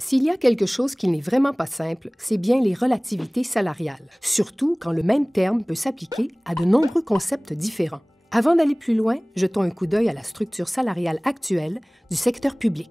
S'il y a quelque chose qui n'est vraiment pas simple, c'est bien les relativités salariales, surtout quand le même terme peut s'appliquer à de nombreux concepts différents. Avant d'aller plus loin, jetons un coup d'œil à la structure salariale actuelle du secteur public.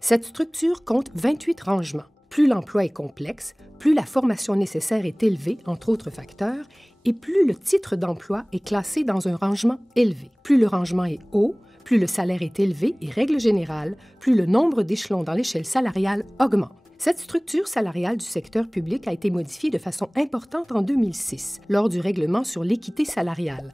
Cette structure compte 28 rangements. Plus l'emploi est complexe, plus la formation nécessaire est élevée, entre autres facteurs, et plus le titre d'emploi est classé dans un rangement élevé. Plus le rangement est haut, plus le salaire est élevé et, règle générale, plus le nombre d'échelons dans l'échelle salariale augmente. Cette structure salariale du secteur public a été modifiée de façon importante en 2006 lors du règlement sur l'équité salariale,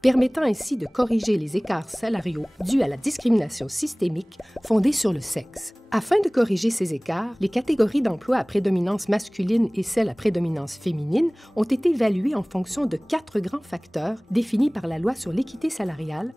permettant ainsi de corriger les écarts salariaux dus à la discrimination systémique fondée sur le sexe. Afin de corriger ces écarts, les catégories d'emploi à prédominance masculine et celles à prédominance féminine ont été évaluées en fonction de quatre grands facteurs définis par la loi sur l'équité salariale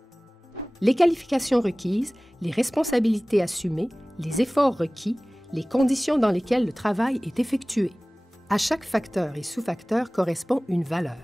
les qualifications requises, les responsabilités assumées, les efforts requis, les conditions dans lesquelles le travail est effectué. À chaque facteur et sous-facteur correspond une valeur.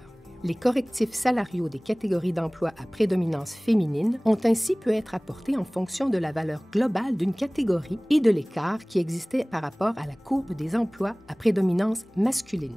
Les correctifs salariaux des catégories d'emploi à prédominance féminine ont ainsi pu être apportés en fonction de la valeur globale d'une catégorie et de l'écart qui existait par rapport à la courbe des emplois à prédominance masculine.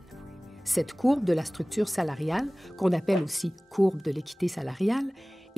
Cette courbe de la structure salariale, qu'on appelle aussi courbe de l'équité salariale,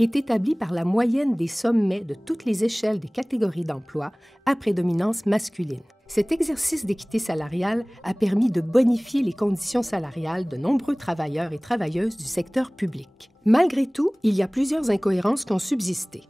est établi par la moyenne des sommets de toutes les échelles des catégories d'emploi à prédominance masculine. Cet exercice d'équité salariale a permis de bonifier les conditions salariales de nombreux travailleurs et travailleuses du secteur public. Malgré tout, il y a plusieurs incohérences qui ont subsisté.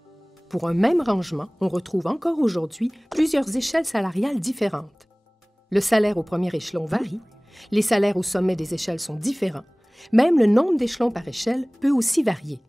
Pour un même rangement, on retrouve encore aujourd'hui plusieurs échelles salariales différentes. Le salaire au premier échelon varie, les salaires au sommet des échelles sont différents, même le nombre d'échelons par échelle peut aussi varier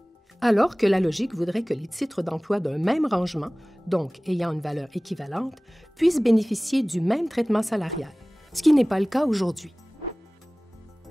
alors que la logique voudrait que les titres d'emploi d'un même rangement, donc ayant une valeur équivalente, puissent bénéficier du même traitement salarial, ce qui n'est pas le cas aujourd'hui.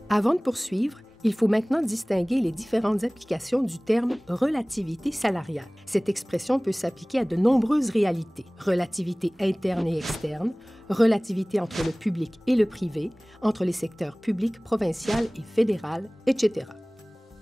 Avant de poursuivre, il faut maintenant distinguer les différentes applications du terme relativité salariale. Cette expression peut s'appliquer à de nombreuses réalités, relativité interne et externe, relativité entre le public et le privé, entre les secteurs public, provincial et fédéral, etc.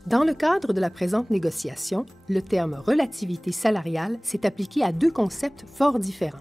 Dans le cadre de la présente négociation, le terme relativité salariale s'est appliqué à deux concepts fort différents.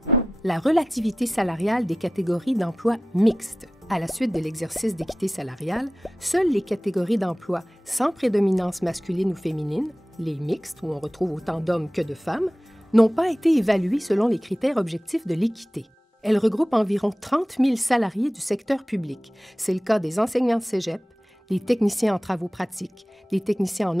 La relativité salariale des catégories d'emploi mixtes. À la suite de l'exercice d'équité salariale, seules les catégories d'emploi sans prédominance masculine ou féminine, les mixtes où on retrouve autant d'hommes que de femmes, n'ont pas été évaluées selon les critères objectifs de l'équité. Elles regroupent environ 30 000 salariés du secteur public. C'est le cas des enseignants de cégep, des techniciens en travaux pratiques, des techniciens en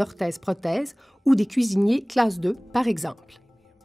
orthèse-prothèse ou des cuisiniers classe 2, par exemple.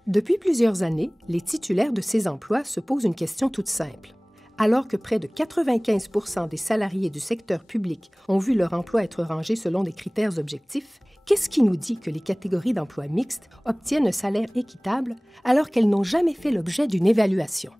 Depuis plusieurs années, les titulaires de ces emplois se posent une question toute simple. Alors que près de 95% des salariés du secteur public ont vu leur emploi être rangé selon des critères objectifs, qu'est-ce qui nous dit que les catégories d'emplois mixtes obtiennent un salaire équitable alors qu'elles n'ont jamais fait l'objet d'une évaluation?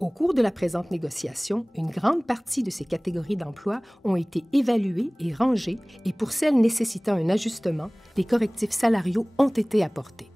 Au cours de la présente négociation, une grande partie de ces catégories d'emplois ont été évaluées et rangées et pour celles nécessitant un ajustement, des correctifs salariaux ont été apportés.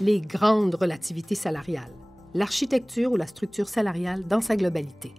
Les grandes relativités salariales, l'architecture ou la structure salariale dans sa globalité.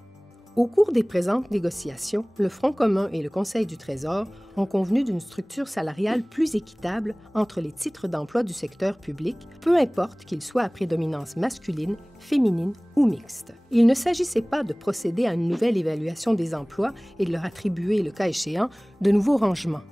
Au cours des présentes négociations, le Front commun et le Conseil du Trésor ont convenu d'une structure salariale plus équitable entre les titres d'emploi du secteur public, peu importe qu'ils soient à prédominance masculine, féminine ou mixte. Il ne s'agissait pas de procéder à une nouvelle évaluation des emplois et de leur attribuer, le cas échéant, de nouveaux rangements,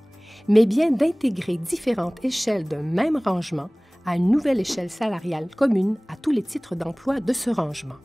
mais bien d'intégrer différentes échelles d'un même rangement à une nouvelle échelle salariale commune à tous les titres d'emploi de ce rangement.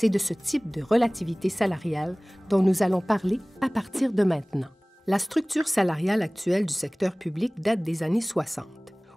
C'est de ce type de relativité salariale dont nous allons parler à partir de maintenant. La structure salariale actuelle du secteur public date des années 60.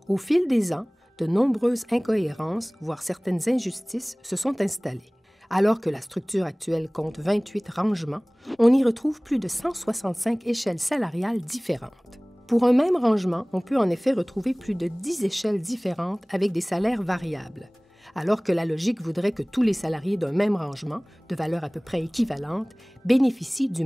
Au fil des ans, de nombreuses incohérences, voire certaines injustices, se sont installées. Alors que la structure actuelle compte 28 rangements, on y retrouve plus de 165 échelles salariales différentes. Pour un même rangement, on peut en effet retrouver plus de 10 échelles différentes avec des salaires variables alors que la logique voudrait que tous les salariés d'un même rangement, de valeur à peu près équivalente, bénéficient du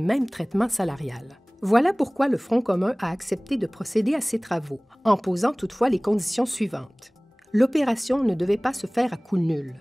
même traitement salarial. Voilà pourquoi le Front commun a accepté de procéder à ces travaux, en posant toutefois les conditions suivantes. L'opération ne devait pas se faire à coût nul,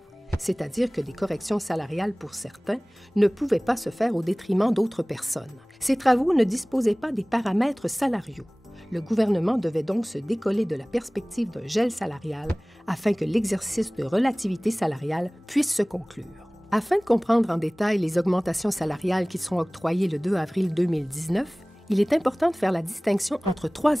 c'est-à-dire que des corrections salariales pour certains ne pouvaient pas se faire au détriment d'autres personnes. Ces travaux ne disposaient pas des paramètres salariaux. Le gouvernement devait donc se décoller de la perspective d'un gel salarial afin que l'exercice de relativité salariale puisse se conclure. Afin de comprendre en détail les augmentations salariales qui sont octroyées le 2 avril 2019, il est important de faire la distinction entre trois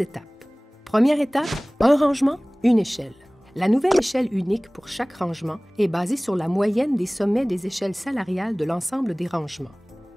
étapes. Première étape, un rangement, une échelle. La nouvelle échelle unique pour chaque rangement est basée sur la moyenne des sommets des échelles salariales de l'ensemble des rangements.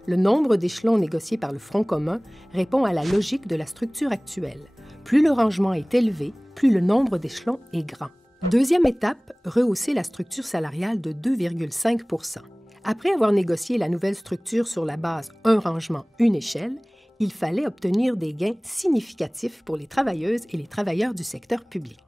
Le nombre d'échelons négociés par le Front commun répond à la logique de la structure actuelle. Plus le rangement est élevé, plus le nombre d'échelons est grand. Deuxième étape, rehausser la structure salariale de 2,5% Après avoir négocié la nouvelle structure sur la base un rangement, une échelle, il fallait obtenir des gains significatifs pour les travailleuses et les travailleurs du secteur public.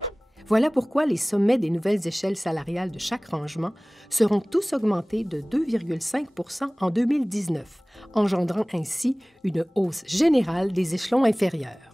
Voilà pourquoi les sommets des nouvelles échelles salariales de chaque rangement seront tous augmentés de 2,5% en 2019, engendrant ainsi une hausse générale des échelons inférieurs.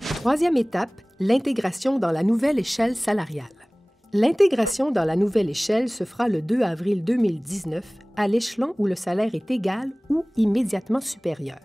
Troisième étape, l'intégration dans la nouvelle échelle salariale. L'intégration dans la nouvelle échelle se fera le 2 avril 2019 à l'échelon où le salaire est égal ou immédiatement supérieur.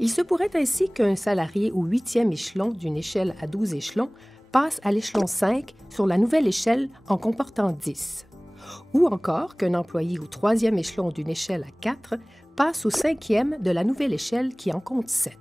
Il se pourrait ainsi qu'un salarié au huitième échelon d'une échelle à 12 échelons passe à l'échelon 5 sur la nouvelle échelle en comportant 10. Ou encore qu'un employé au troisième échelon d'une échelle à 4 passe au cinquième de la nouvelle échelle qui en compte 7.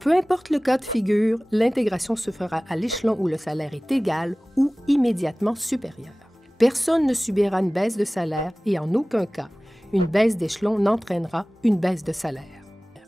Peu importe le cas de figure, l'intégration se fera à l'échelon où le salaire est égal ou immédiatement supérieur. Personne ne subira une baisse de salaire et en aucun cas, une baisse d'échelon n'entraînera une baisse de salaire.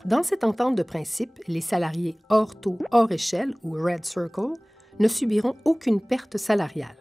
Dans cette entente de principe, les salariés hors taux, hors échelle ou Red Circle ne subiront aucune perte salariale.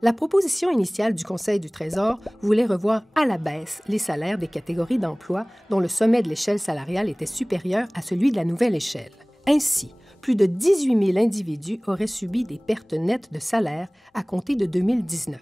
La proposition initiale du Conseil du Trésor voulait revoir à la baisse les salaires des catégories d'emploi dont le sommet de l'échelle salariale était supérieur à celui de la nouvelle échelle. Ainsi, plus de 18 000 individus auraient subi des pertes nettes de salaire à compter de 2019.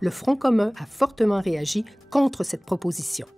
Le Front commun a fortement réagi contre cette proposition.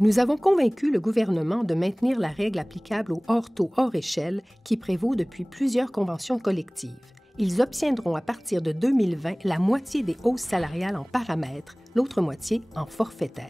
Nous avons convaincu le gouvernement de maintenir la règle applicable au hors taux hors échelle qui prévaut depuis plusieurs conventions collectives ils obtiendront à partir de 2020 la moitié des hausses salariales en paramètres, l'autre moitié en forfaitaire.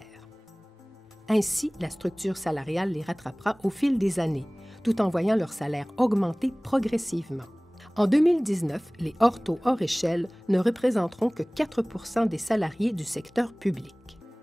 Ainsi, la structure salariale les rattrapera au fil des années, tout en voyant leur salaire augmenter progressivement. En 2019, les hors taux hors échelle ne représenteront que 4 des salariés du secteur public.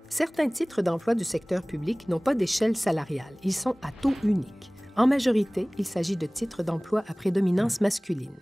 Certains titres d'emploi du secteur public n'ont pas d'échelle salariale, ils sont à taux unique. En majorité, il s'agit de titres d'emploi à prédominance masculine.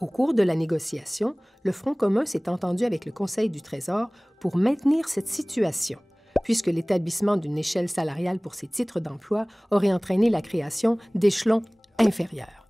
Au cours de la négociation, le Front commun s'est entendu avec le Conseil du Trésor pour maintenir cette situation, puisque l'établissement d'une échelle salariale pour ces titres d'emploi aurait entraîné la création d'échelons inférieurs.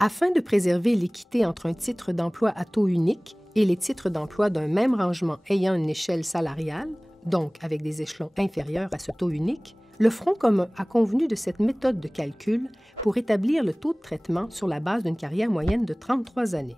Afin de préserver l'équité entre un titre d'emploi à taux unique et les titres d'emploi d'un même rangement ayant une échelle salariale, donc avec des échelons inférieurs à ce taux unique, le Front commun a convenu de cette méthode de calcul pour établir le taux de traitement sur la base d'une carrière moyenne de 33 années.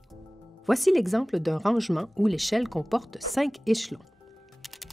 Voici l'exemple d'un rangement où l'échelle comporte cinq échelons.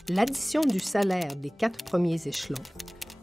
L'addition du salaire des quatre premiers échelons,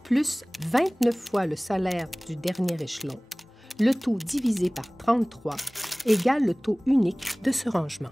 plus 29 fois le salaire du dernier échelon, le taux divisé par 33 égale le taux unique de ce rangement.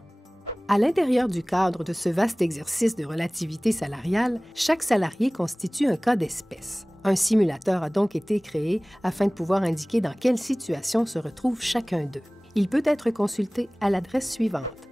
À l'intérieur du cadre de ce vaste exercice de relativité salariale, chaque salarié constitue un cas d'espèce. Un simulateur a donc été créé afin de pouvoir indiquer dans quelle situation se retrouve chacun d'eux. Il peut être consulté à l'adresse suivante